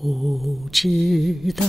不知道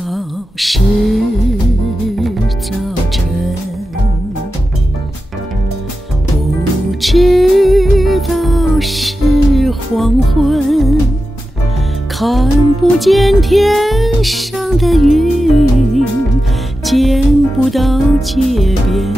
是早晨，不知道是黄昏，看不见天上的云，见不到街边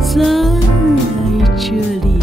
在这里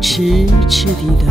痴痴地等，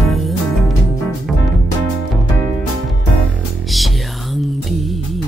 想的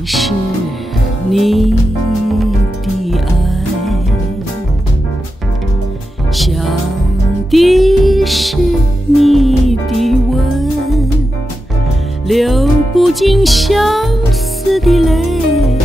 是你的爱，想的是你的吻，流不尽相思的泪，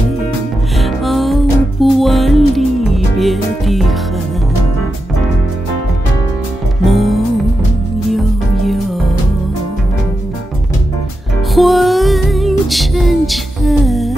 沉沉，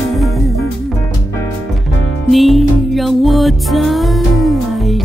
你让我在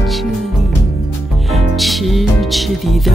这里痴痴地等。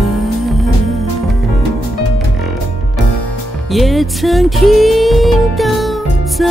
也曾听到走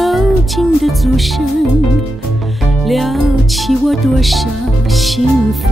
近的足声，撩起我多少兴奋。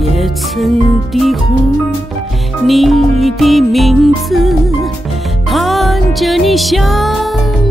也曾低呼你的名字，看着你向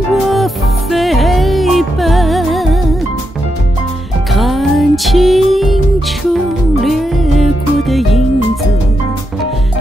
我飞奔。看清楚掠过的影子，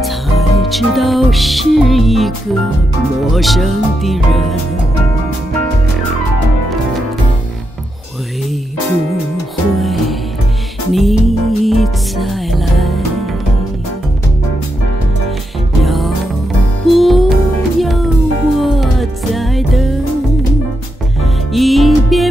才知道是一个陌生的人。会不会你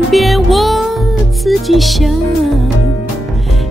一遍我自己想，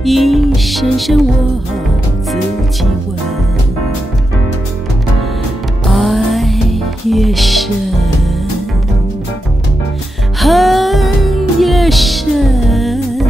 一声声我自己问。爱越深，恨越深，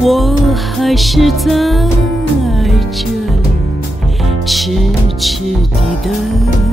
我还是在这里痴痴地等。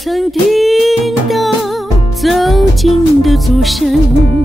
曾听到走近的足声，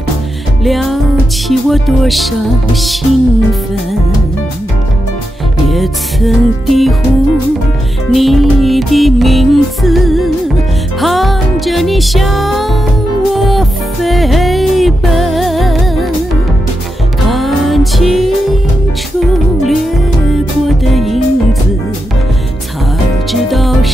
撩起我多少兴奋。也曾低呼你的名字，盼着你笑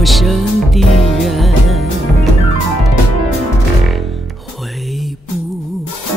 陌生的人。会不会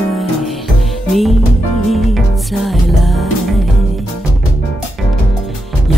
你再来？要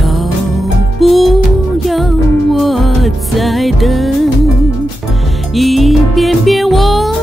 不要我再等？一遍遍我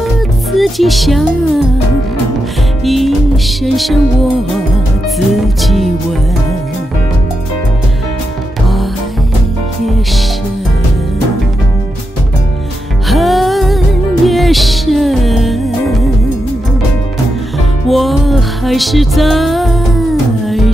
自己想，一声声我还是在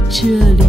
这里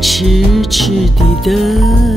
痴痴地等。